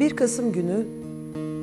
Bir Kasım günü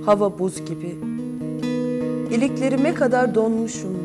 hava buz gibi. İliklerime kadar donmuşum.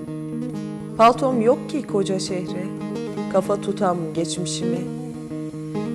Paltom yok ki koca şehre. Kafa tutam geçmişimi.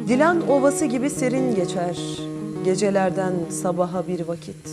Dilan ovası gibi serin geçer. Gecelerden sabaha bir vakit.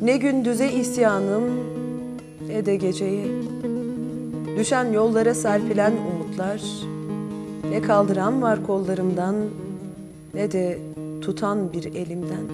Ne gündüze isyanım ne de geceye. Düşen yollara serpilen umutlar. Ne kaldıran var kollarımdan ne de tutan bir elimden.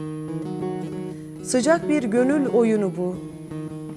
Sıcak bir gönül oyunu bu.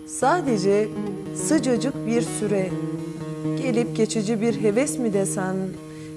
Sadece sıcacık bir süre. Gelip geçici bir heves mi desen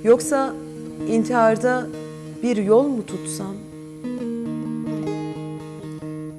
yoksa intiharda bir yol mu tutsam?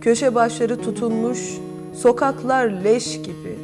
Köşe başları tutulmuş, sokaklar leş gibi.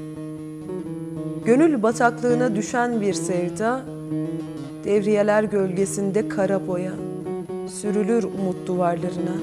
Gönül bataklığına düşen bir sevda, devriyeler gölgesinde kara boya, sürülür umut duvarlarına.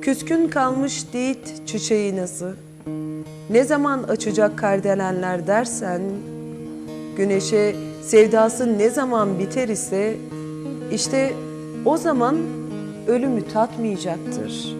Küskün kalmış değil çiçeği nazı, ne zaman açacak kardelenler dersen, güneşe sevdası ne zaman biter ise, işte o zaman ölümü tatmayacaktır.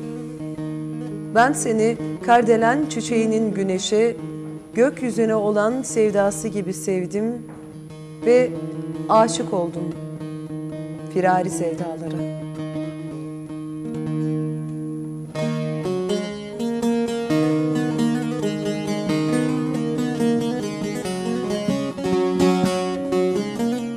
Ben seni kardelen çiçeğinin güneşe, gökyüzüne olan sevdası gibi sevdim ve aşık oldum firari sevdalara.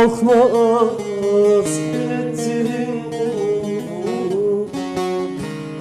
Kalkmaz ettirin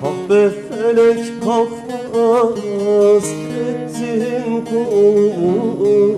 Kahpe felek kalkmaz ettirin kulu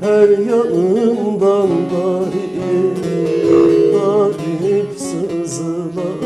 Her yanından garip, garip sızılar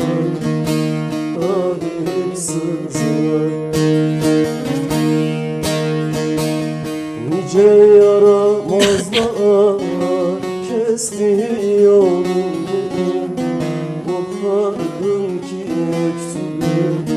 Korkarım ki öksürür sabır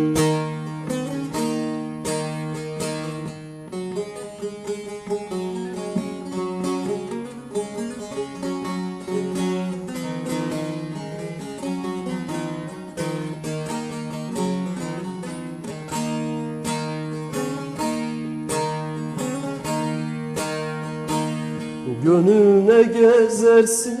Gönlüne gezersin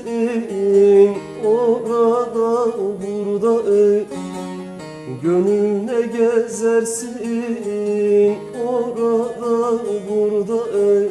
orada burada ey. Gönlüne gezersin orada burada ey.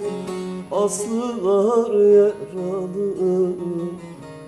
Aslılar yaralı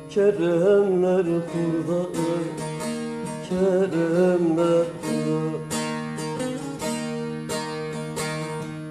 Keremler kurda ey. Keremler kurda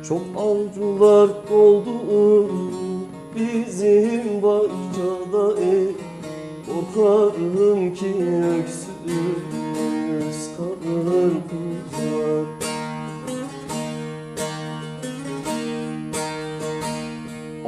Çok avcılar oldu bizim bahçede ey Korkarım ki öksüz kalır kuzlar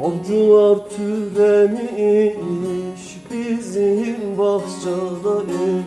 Avcılar türemiş bizim bahçede ey.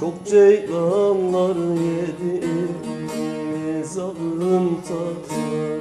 Çok ceylanlar yedi zalim tatlar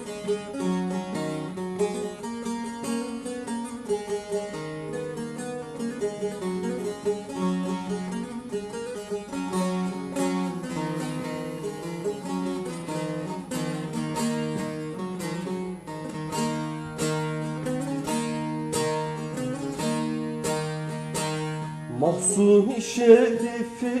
Mahzun şerifim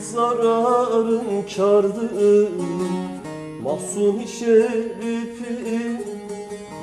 zararın kardır. Mahzun şerifim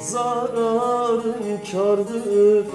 zararın kardır.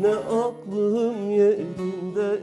Ne aklım yerinde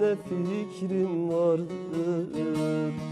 ne fikrim vardır.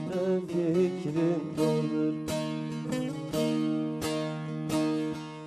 Ne fikrim vardır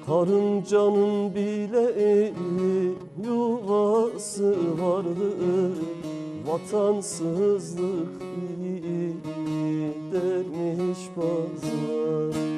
Karıncanın bile yuvası vardır. Vatansızlık iyi dermiş bazılar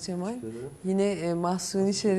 Cemal. Yine e, Mahsuni Şerif